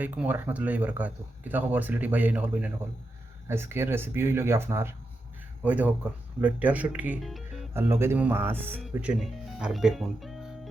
আলাইকুম রহমতুল্লাহ বরকাত কিতা খবর সিলেটি ভাই এই নহল বই নহল আজকের রেসিপি হইল গিয়ে আপনার? ওই দেখো লইটার শুটকি আর লগে দিব মাছ, বুঝছেন আর বেগুন।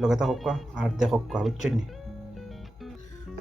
লগে থাকক আর দেখক বুঝছেন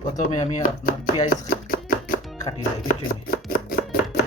প্রথমে আমি আপনার পেঁয়াজ কাটি যাই বুঝছেন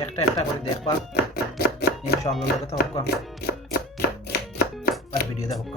একটা একটা করে দেখবা। ইনশাআল্লাহ লগে থাকক আর ভিডিও দেখক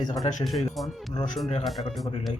এই জায়গাটা শেষ হয়ে এখন রসুন রে কাটাকাটি করে লাই।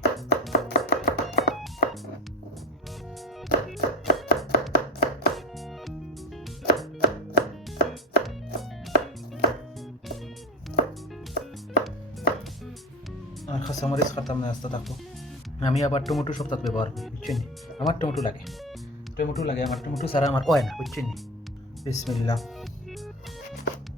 আর খাসামরিচ খাতাম না আস্তে থাকো আমি আবার টমেটো সপ্তাহ ব্যবহার করি, বুঝছেন? আমার টমেটো লাগে। টমেটো লাগে, আমার টমেটো ছাড়া আমার হয় না, বুঝছেন বিসমিল্লাহ।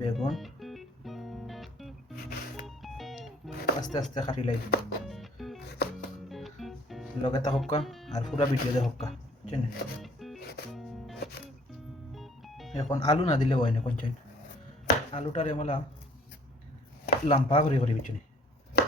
বেগুন। আস্তে আস্তে কাটি লাই। লগে তা হক্কা, আর পুরা ভিডিও দে হক্কা, বুঝছেন? এখন আলু না দিলে হয় না কোনছেন আলুটার এমলা লাম্পা করে করে বিচনি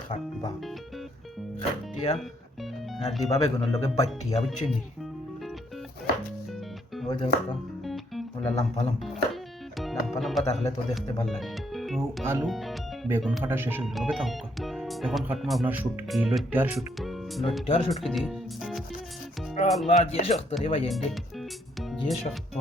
খাটবা খাটিয়া আর দিবা বেগুনের লগে বাটিয়া বুঝছেন? ওই দেখো ওলা লাম্পা লাম্পা। লাম্পা লাম্পা থাকলে তো দেখতে ভালো লাগে। আলু বেগুন কাটা শেষ হইল হবে তা হোক। এখন কাটবো আপনার শুটকি লইটার শুটকি লইটার শুটকি দি। আল্লাহ যে শক্ত রে ভাই এন্ডে যে শক্ত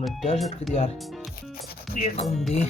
লইটার শুটকি দি আর বেগুন দি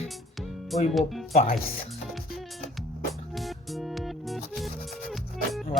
ওইব পাইস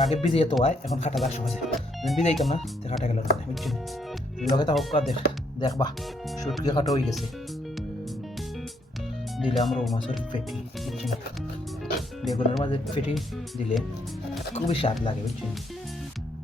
আগে বিজে তো হয় এখন খাটা দার সহজে বিজাইতাম না খাটা গেল লগে তা হোক দেখ দেখবা শুটকি কাটা হয়ে গেছে। দিলাম রৌ মাছের পেটি বুঝছেন বেগুনের মাঝে পেটি দিলে খুবই স্বাদ লাগে বুঝছেন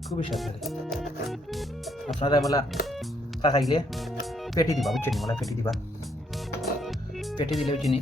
খুবই স্বাদ লাগে। আপনারা বলা খাইলে পেটি দিবা, বুঝছেন? বলা পেটি দিবা। পেটি দিলে বুঝছেন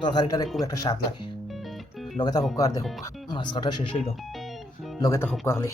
তরকারিটারে খুব একটা স্বাদ লাগে। লগে তা হোক আর দেখো, মাছ কাটা শেষ হইল। লগে তা হোক আগলে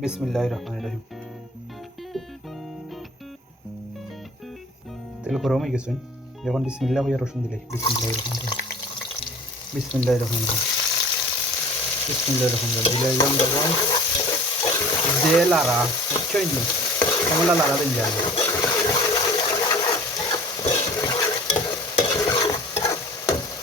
বিসমিল্লাহ রহমান রহিম। তেল গরম হয়ে গেছে। যখন বিসমিল্লাহ হইয়া রসুন দিলে। বিসমিল্লাহ রহমান রহিম বিসমিল্লাহ রহমান রহিম দিলে। একদম যখন যে লারা নিশ্চয়ই নি? কেমন লারা দিন যায়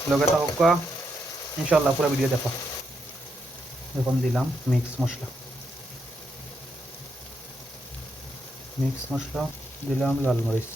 লগে হোক ইনশাল্লাহ পুরো ভিডিও দেখো। এখন দিলাম মিক্স মশলা। মিক্স মশলা, দিলাম লাল মরিচ।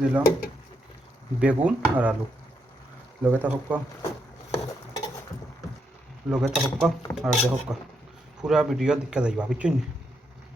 দিলাম বেগুন আর আলু লগে থাকক লগে থাকক আর দেখক পুরা ভিডিও দেখা যাইবা বুঝছেন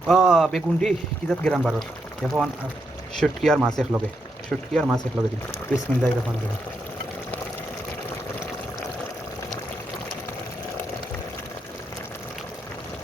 আ বেগুন দি কিতাত গেরাম বারর এখন শুটকি আর মাছ এক লগে শুটকি আর মাছ এক লগে দিন বিসমিল্লাহির রহমানির রহিম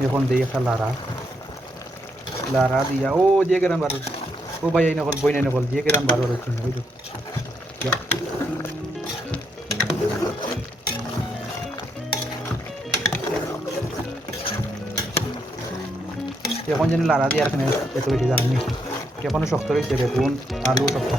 এখন দিই একটা লারা লারা দিয়া ও যে গেরাম বারর ও ভাই, এই নকল বই নাই নকল যে গেরাম বারর হচ্ছে বুঝলো এখন যেন লাড়া দিয়ে আর এত বেশি জানি শক্ত রয়েছে বেগুন আলু শক্ত।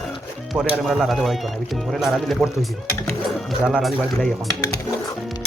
পরে আর আমরা লাড়া দেওয়া না বুঝছেন পরে লাড়া দিলে পড়তে হয়েছিল যা লাড়া দিবার দিলাই এখন।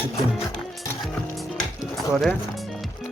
বুঝছেন? পরে,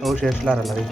ও শেষ লাড়া লাগি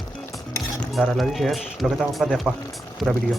লাড়া লাগি শেষ লগে তা দেখবা, পুরা ভিডিও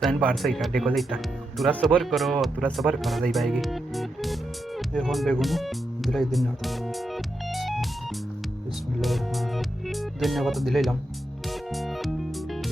তাই বাড়ছে এটা দেখো এইটা তোরা সবর করো, তোরা সবর করো যাই বাইগে এখন বেগুন, দিলাই দিন না বিসমিল্লাহির রহমানির রহিম। ধন্যবাদ দিলাইলাম।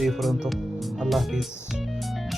এই পর্যন্ত আল্লাহ হাফিজ।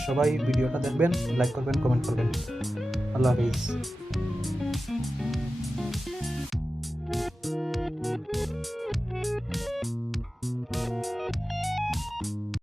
সবাই ভিডিওটা দেখবেন লাইক করবেন কমেন্ট করবেন। আল্লাহ হাফিজ।